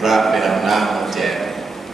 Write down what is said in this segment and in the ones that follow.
พระไปเอาน้ำมาแจก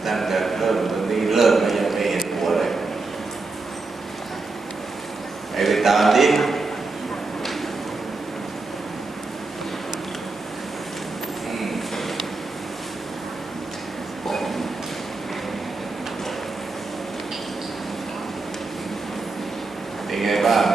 ตั้งแต่เริ่มตรงนี้เริ่มก็ยังไม่เห็นหัวเลยไปไปตามดิเป็นไงบ้าง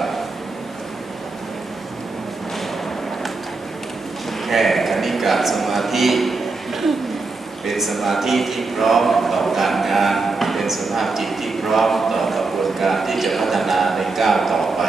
แค่คณิกะสมาธิ เป็นสมาธิที่พร้อมต่อการงาน เป็นสภาพจิตที่พร้อมต่อกระบวนการที่จะพัฒนาในก้าวต่อไป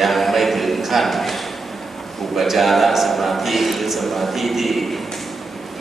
ยังไม่ถึงขั้นอุปจารสมาธิหรือสมาธิที่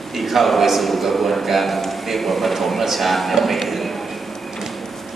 ที่เข้าไปสู่กระบวนการเรียกว่าปฐมฌานยังไม่ถึง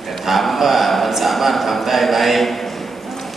แต่ถามว่ามันสามารถทำได้ไหม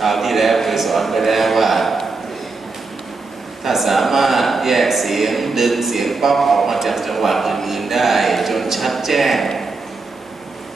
คราวที่แล้วเคยสอนไปแล้วว่า ถ้าสามารถแยกเสียงดึงเสียงป๊อปออกมาจากจังหวะอื่นๆได้ จนชัดแจ้ง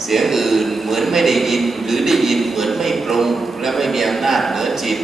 เสียงอื่นเหมือนไม่ได้ยินหรือได้ยินเหมือนไม่ปรุง และไม่มีอำนาจเหนือจิต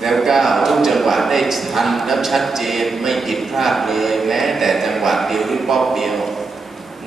แล้วก้าวทุกจังหวะได้ทันและชัดเจนไม่ผิดพลาดเลย แม้แต่จังหวะเดียวหรือป๊อปเดียว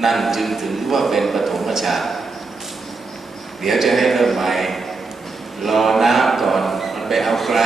นั่นจึงถือว่าเป็นปฐมฌานเดี๋ยวจะให้เริ่มใหม่รอน้ำก่อนมันไปเอาใคร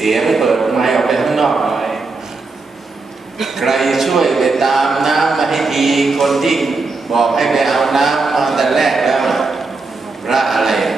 เสียงเปิดไมค์ออกไปข้างนอกหน่อย ใครช่วยไปตามน้ำมาให้ทีคนที่บอกให้ไปเอาน้ำมาแต่แรกแล้วน่ะพระอะไรอะ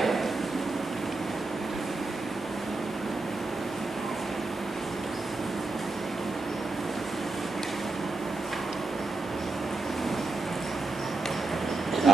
เอ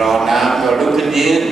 รอน้ำก็ลุกขึ้นยืน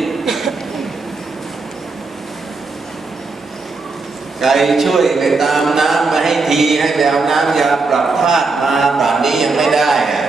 ใครช่วยไปตามน้ำมาให้ทีให้ไปเอาน้ำยาปรับธาตุมาป่านนี้ยังไม่ได้อะ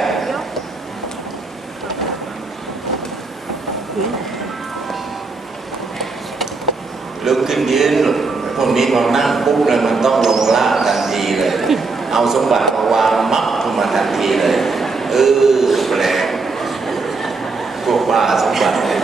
ลุกขึ้นยืนพวกนี้พอนั่งปุ๊บเลยมันต้องลงล่างทันทีเลย เอาสมบัติมาวางมัดขึ้นมาทันทีเลย เออแปลกพวกว่าสมบัติเลย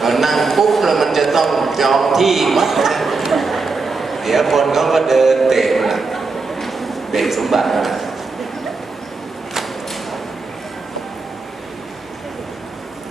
พอนั่งปุ๊บแล้วมันจะต้องจองที่มัด ดี๋ยวคนเขาก็เดินเตะนะเตะสมบัตินะ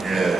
เออ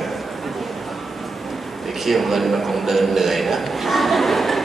ไปเคี่ยวเงินมันคงเดินเหนื่อยนะ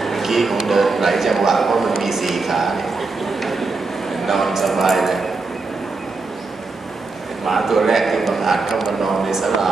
เมื่อกี้คงเดินหลายจังหวะเพราะมันมีสี่ขาเนี่ยนอนสบายเลยหมาตัวแรกที่บังอาจเข้ามานอนในสลา